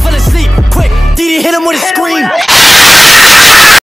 fell asleep. Quick, Didi hit him with a scream.